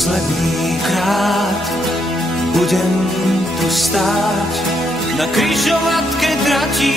posledný krát budem tu stáť na križovatke tratí,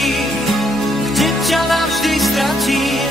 kde ťa navždy stratím.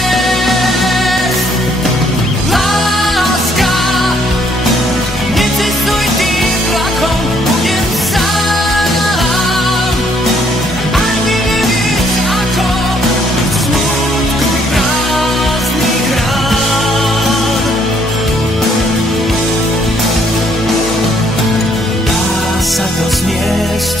zniesť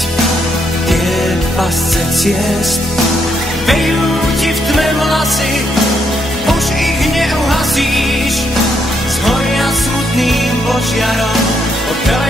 tie pasce ciest. Vejú ti v tme vlasy, už ich neuhasíš, zhoria smutným požiarom. Odkrát